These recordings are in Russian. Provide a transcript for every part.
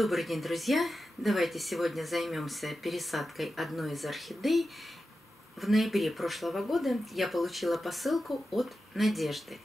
Добрый день, друзья! Давайте сегодня займемся пересадкой одной из орхидей. В ноябре прошлого года я получила посылку от Надежды.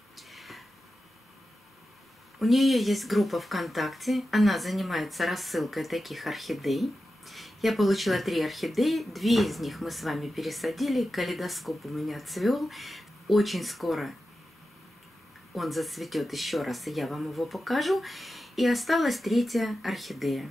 У нее есть группа ВКонтакте, она занимается рассылкой таких орхидей. Я получила три орхидеи, две из них мы с вами пересадили, калейдоскоп у меня цвел. Очень скоро он зацветет еще раз, и я вам его покажу. И осталась третья орхидея.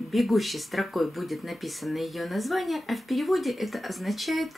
Бегущей строкой будет написано ее название, а в переводе это означает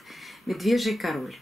«медвежий король».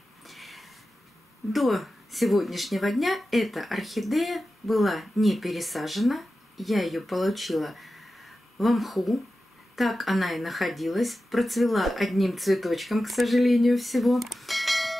До сегодняшнего дня эта орхидея была не пересажена. Я ее получила в мху. Так она и находилась. Процвела одним цветочком, к сожалению, всего.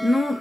Но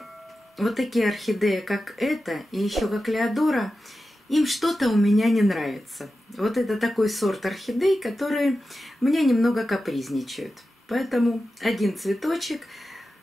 вот такие орхидеи, как эта, и еще как Леодора – им что-то у меня не нравится. Вот это такой сорт орхидей, которые мне немного капризничают. Поэтому один цветочек,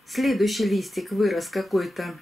следующий листик вырос какой-то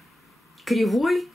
кривой,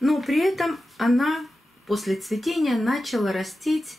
но при этом она после цветения начала растить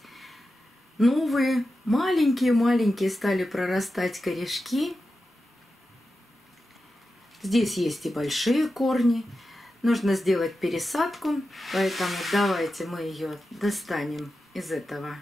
новые, маленькие-маленькие стали прорастать корешки. Здесь есть и большие корни, Нужно сделать пересадку, поэтому давайте мы ее достанем из этого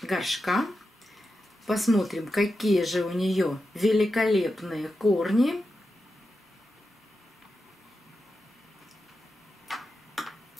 горшка. Посмотрим, какие же у нее великолепные корни.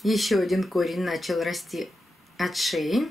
Еще один корень начал расти от шеи.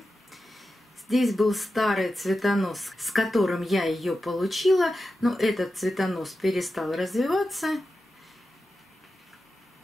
Здесь был старый цветонос, с которым я ее получила, но этот цветонос перестал развиваться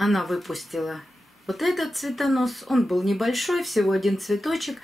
она выпустила вот этот цветонос. Он был небольшой, всего один цветочек.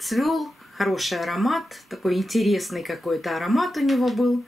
Цвел, хороший аромат, такой интересный какой-то аромат у него был.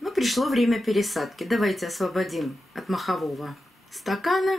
Ну, пришло время пересадки. Давайте освободим от махового стакана,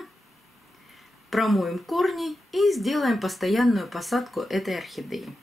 промоем корни и сделаем постоянную посадку этой орхидеи.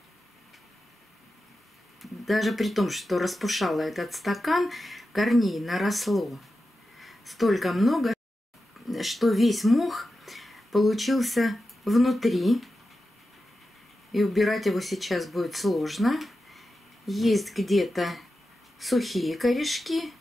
Даже при том, что распушала этот стакан, корней наросло столько много, что весь мох получился внутри. И убирать его сейчас будет сложно. Есть где-то сухие корешки.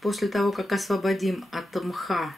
После того, как освободим от мха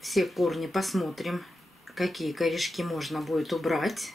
все корни, посмотрим, какие корешки можно будет убрать.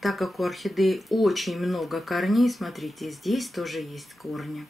Так как у орхидеи очень много корней, смотрите, здесь тоже есть корни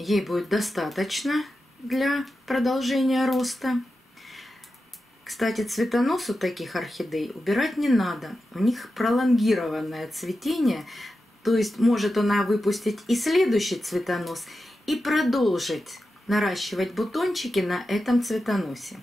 ей будет достаточно для продолжения роста. Кстати, цветонос у таких орхидей убирать не надо. У них пролонгированное цветение, то есть может она выпустить и следующий цветонос, и продолжить наращивать бутончики на этом цветоносе.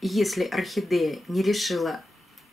Если орхидея не решила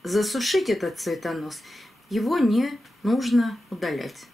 засушить этот цветонос, его не нужно удалять.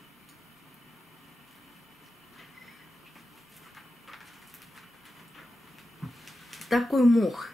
Такой мох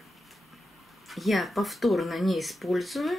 я повторно не использую.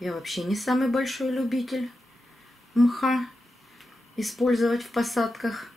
Я вообще не самый большой любитель мха использовать в посадках.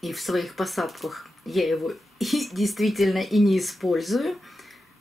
И в своих посадках я его и действительно и не использую.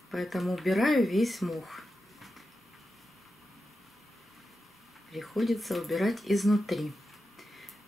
Поэтому убираю весь мох. Приходится убирать изнутри.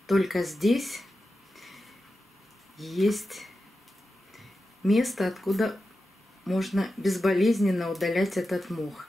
Только здесь есть место, откуда можно безболезненно удалять этот мох.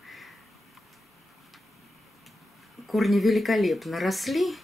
Корни великолепно росли,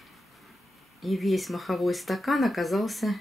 и весь маховой стакан оказался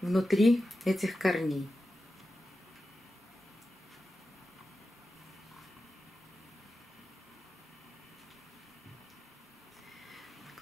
внутри этих корней.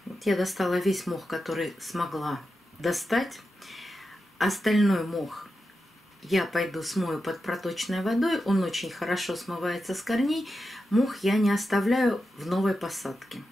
Вот я достала весь мох, который смогла достать. Остальной мох я пойду смою под проточной водой. Он очень хорошо смывается с корней. Мох я не оставляю в новой посадке.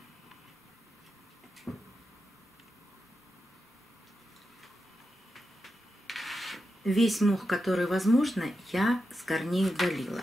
Весь мох, который возможно, я с корней удалила.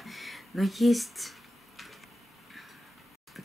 Но есть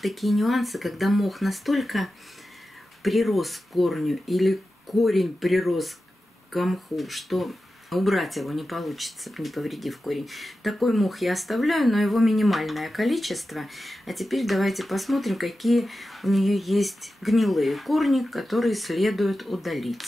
такие нюансы, когда мох настолько прирос к корню или корень прирос к мху, что Убрать его не получится, не повредив корень. Такой мох я оставляю, но его минимальное количество. А теперь давайте посмотрим, какие у нее есть гнилые корни, которые следует удалить.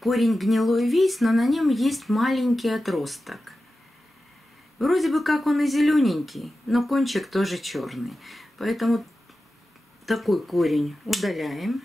Корень гнилой весь, но на нем есть маленький отросток. Вроде бы как он и зелененький, но кончик тоже черный. Поэтому такой корень удаляем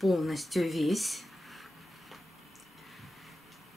полностью весь.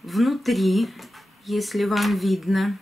Внутри, если вам видно,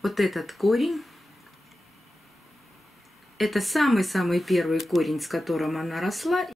вот этот корень, это самый-самый первый корень, с которым она росла.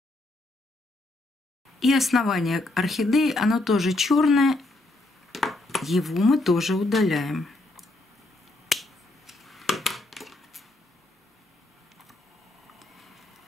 И основание орхидеи, оно тоже черное, его мы тоже удаляем.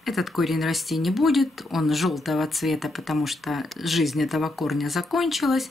Этот корень расти не будет, он желтого цвета, потому что жизнь этого корня закончилась.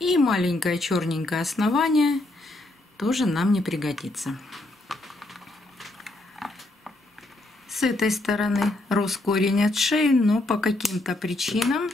И маленькое черненькое основание тоже нам не пригодится. С этой стороны рос корень от шеи, но по каким-то причинам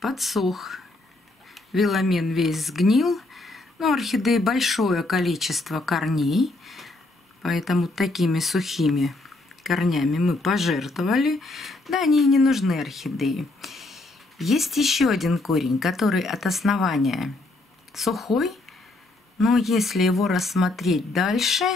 подсох. Веломен весь сгнил. Но орхидеи большое количество корней, поэтому такими сухими корнями мы пожертвовали. Да, они не нужны орхидеи. Есть еще один корень, который от основания сухой, но если его рассмотреть дальше,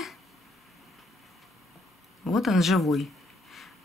вот он живой.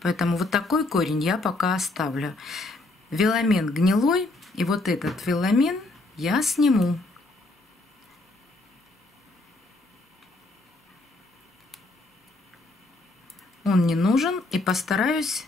Поэтому вот такой корень я пока оставлю. Веломен гнилой, и вот этот веломен я сниму. он не нужен. И постараюсь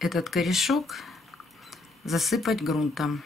этот корешок засыпать грунтом.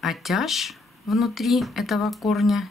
Оттяж внутри этого корня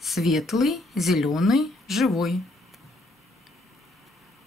светлый, зеленый, живой.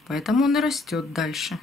Поэтому он и растет дальше.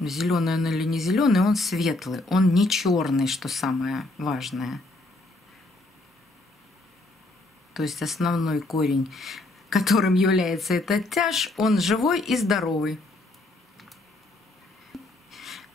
Зеленый он или не зеленый, он светлый, он не черный, что самое важное. То есть основной корень, которым является этот тяж, он живой и здоровый.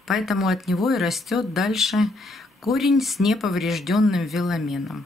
Поэтому от него и растет дальше корень с неповрежденным веломеном.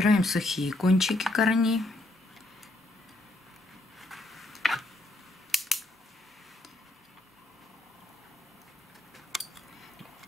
Убираем сухие кончики корней.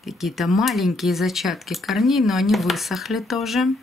Какие-то маленькие зачатки корней, но они высохли тоже.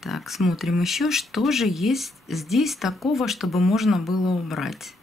Так, смотрим еще, что же есть здесь такого, чтобы можно было убрать.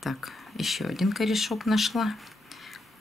Так, еще один корешок нашла.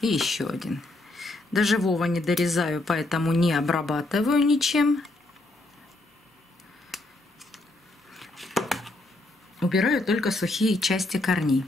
И еще один. До живого не дорезаю, поэтому не обрабатываю ничем. Убираю только сухие части корней.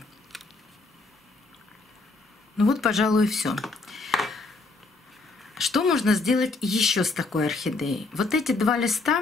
Ну вот, пожалуй, все. Что можно сделать еще с такой орхидеей? Вот эти два листа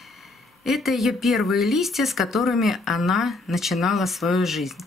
– это ее первые листья, с которыми она начинала свою жизнь.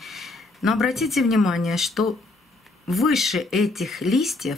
Но обратите внимание, что выше этих листьев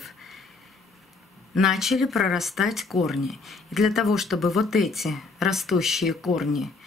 начали прорастать корни. И для того, чтобы вот эти растущие корни –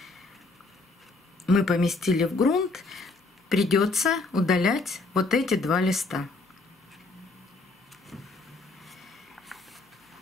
мы поместили в грунт, придется удалять вот эти два листа.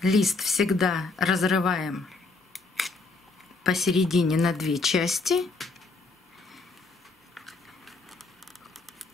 Лист всегда разрываем посередине на две части.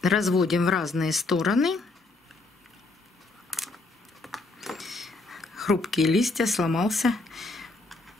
Разводим в разные стороны. Хрупкие листья, сломался.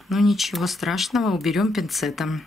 Но ничего страшного, уберем пинцетом.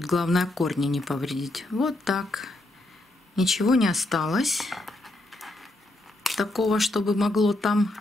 Тут главное корни не повредить. Вот так. Ничего не осталось такого, чтобы могло там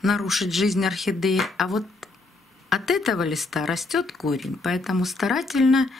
нарушить жизнь орхидеи. А вот от этого листа растет корень, поэтому старательно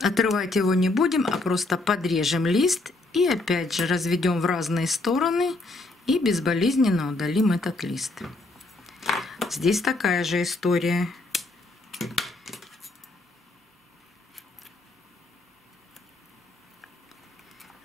Отрывать его не будем, а просто подрежем лист и опять же разведем в разные стороны и безболезненно удалим этот лист. Здесь такая же история.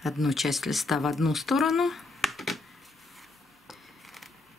Одну часть листа в одну сторону,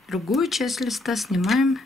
другую часть листа снимаем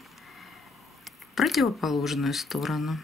в противоположную сторону.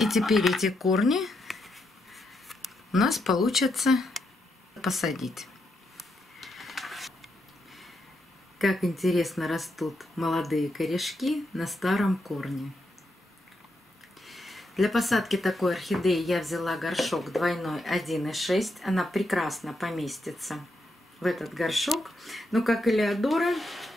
И теперь эти корни у нас получится посадить. Как интересно растут молодые корешки на старом корне. Для посадки такой орхидеи я взяла горшок двойной 1,6. Она прекрасно поместится в этот горшок. Но как и Леодора,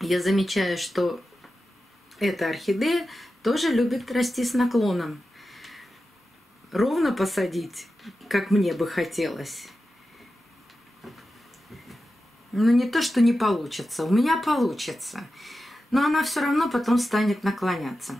я замечаю, что эта орхидея тоже любит расти с наклоном ровно посадить, как мне бы хотелось. Ну, не то, что не получится. У меня получится. Но она все равно потом станет наклоняться.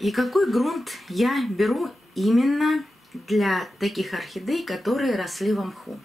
И какой грунт я беру именно для таких орхидей, которые росли в мху?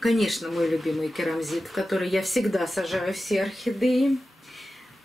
Конечно, мой любимый керамзит, в который я всегда сажаю все орхидеи.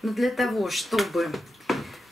Но для того, чтобы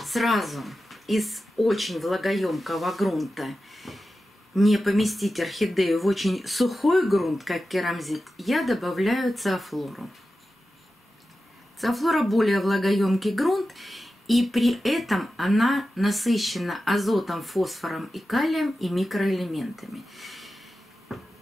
сразу из очень влагоемкого грунта не поместить орхидею в очень сухой грунт, как керамзит, я добавляю циафлору. Циафлора более влагоемкий грунт, и при этом она насыщена азотом, фосфором и калием и микроэлементами.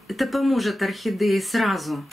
Это поможет орхидее сразу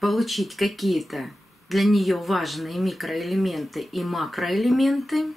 получить какие-то для нее важные микроэлементы и макроэлементы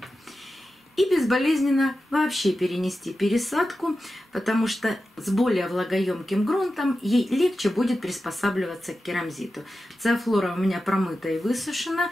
и безболезненно вообще перенести пересадку, потому что с более влагоемким грунтом ей легче будет приспосабливаться к керамзиту. Циафлора у меня промыта и высушена,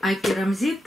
а керамзит,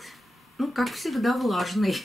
ну, как всегда, влажный.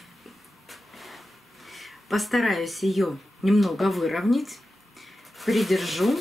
Постараюсь ее немного выровнять, придержу.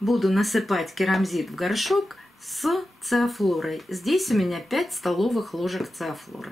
Буду насыпать керамзит в горшок – с циафлорой. Здесь у меня 5 столовых ложек циафлоры.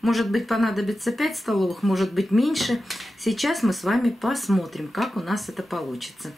Может быть понадобится 5 столовых, может быть меньше. Сейчас мы с вами посмотрим, как у нас это получится.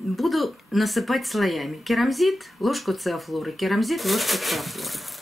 Буду насыпать слоями. Керамзит, ложку циафлоры, керамзит, ложку циафлоры.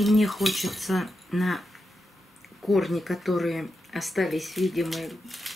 И мне хочется на корни, которые остались видимые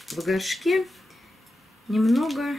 в горшке, немного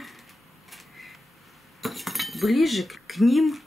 ближе к ним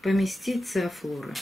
поместить циафлоры.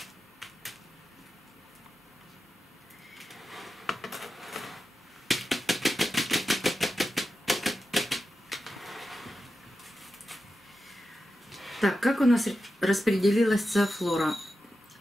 Так, как у нас распределилась циафлора?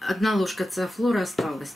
Одна ложка циафлора осталась.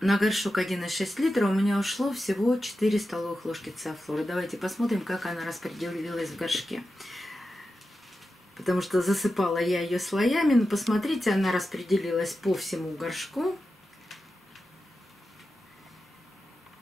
на горшок 1,6 литра у меня ушло всего 4 столовых ложки циафлора. Давайте посмотрим, как она распределилась в горшке. Потому что засыпала я ее слоями. Но посмотрите, она распределилась по всему горшку.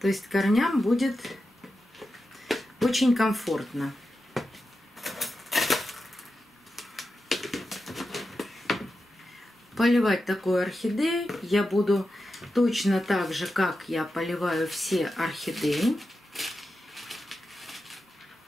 То есть корням будет очень комфортно. Поливать такую орхидею я буду точно так же, как я поливаю все орхидеи.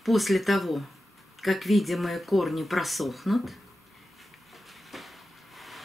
После того, как видимые корни просохнут.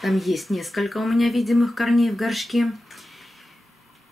Там есть несколько у меня видимых корней в горшке.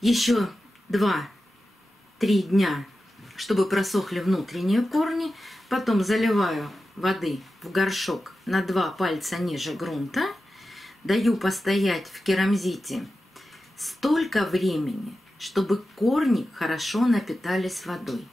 Еще 2-3 дня, чтобы просохли внутренние корни. Потом заливаю воды в горшок на два пальца ниже грунта, даю постоять в керамзите столько времени, чтобы корни хорошо напитались водой.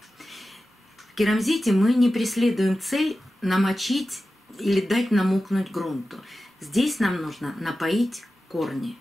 В керамзите мы не преследуем цель намочить или дать намокнуть грунту. Здесь нам нужно напоить корни.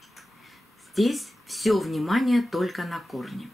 Здесь все внимание только на корни.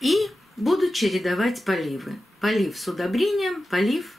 И буду чередовать поливы. Полив с удобрением, полив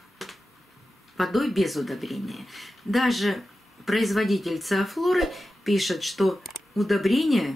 водой без удобрения. Даже производитель циафлоры пишет, что удобрения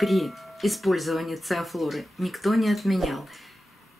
при использовании циафлоры никто не отменял.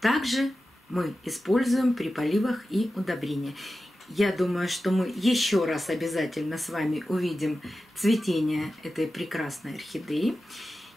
Также мы используем при поливах и удобрения. Я думаю, что мы еще раз обязательно с вами увидим цветение этой прекрасной орхидеи.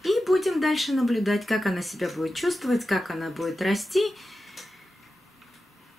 И будем дальше наблюдать, как она себя будет чувствовать, как она будет расти.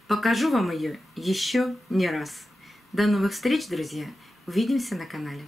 Покажу вам ее еще не раз. До новых встреч, друзья! Увидимся на канале.